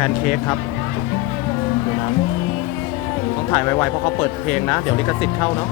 พนเค้กครับดูนะต้องถ่ายไวๆเพราะเขาเปิดเพลงนะ เดี๋ยวลิขสิทธิ์เข้าเนาะ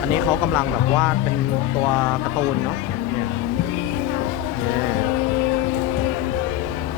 อันนี้เขากำลังแบบวาดเป็นตัวการ์ตูนเนาะเนี่ย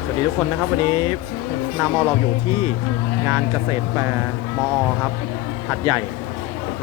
สวัสดีทุกคนนะครับ วันนี้นามอเราอยู่ที่งานเกษตรแฟร์มอครับหัดใหญ่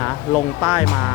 นะลงใต้มา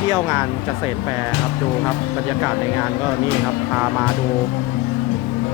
เที่ยวงานเกษตรแฟร์ครับดูครับบรรยากาศในงานก็นี่ครับพามาดู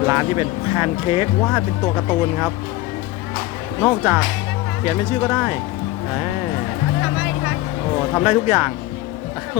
ร้านที่เป็นแพนเค้กวาดเป็นตัวการ์ตูนครับ นอกจากเขียนเป็นชื่อก็ได้แหมทำอะไรคะโอ้ทำได้ทุกอย่าง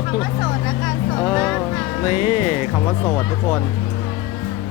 คำว่าโสดและการโสเอดอมากค่ะนี่คำว่าโสดทุกคน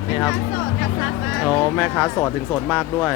นี่ครับ โสดกับซักมากโอ้แม่ค้าโสดถึงโสดมากด้วย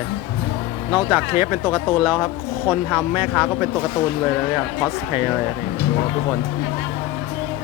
นอกจากเคฟเป็นตัวการ์ตูนแล้วครับ คนทำแม่ค้าก็เป็นตัวการ์ตูนเลยนะเนี่ยคอสเพย์เลยนี่ดูครับทุกคน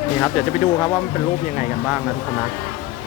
นี่ครับเดี๋ยวจะไปดูครับว่ามันเป็นรูปยังไงกันบ้างนะทุกคนนะ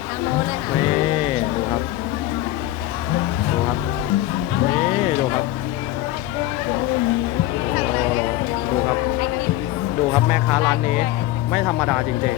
ทางโน้นเลยค่ะนี่ดูครับดูครับนี่ดูครับสั่งอะไรได้เลยดูครับ ไอติมดูครับแม่ค้าร้านนี้ไม่ธรรมดาจริงๆนี่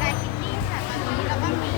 ได้คิกกี้ค่ะตอนนี้แล้วก็มี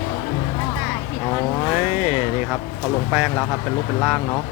กระต่ายผิดโอ้ยนี่ครับเขาลงแป้งแล้วครับเป็นรูปเป็นร่างเนาะ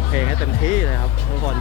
ดเพลงให้เต็มที่เลยครับทุกคน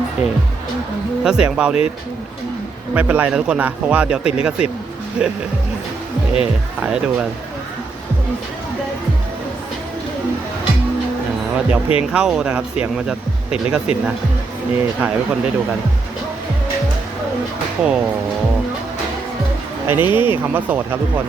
โอเคถ้าเสียงเบานี้ไม่เป็นไรนะทุกคนนะ เพราะว่าเดี๋ยวติดลิขสิทธิ์เอ๊ถ่ายให้ดูกันว่าเดี๋ยวเพลงเข้านะครับ เสียงมันจะติดลิขสิทธิ์นะนี่ถ่ายให้ทุกคนได้ดูกัน โอ้โหไอ้นี่คำว่าโสดครับทุกคน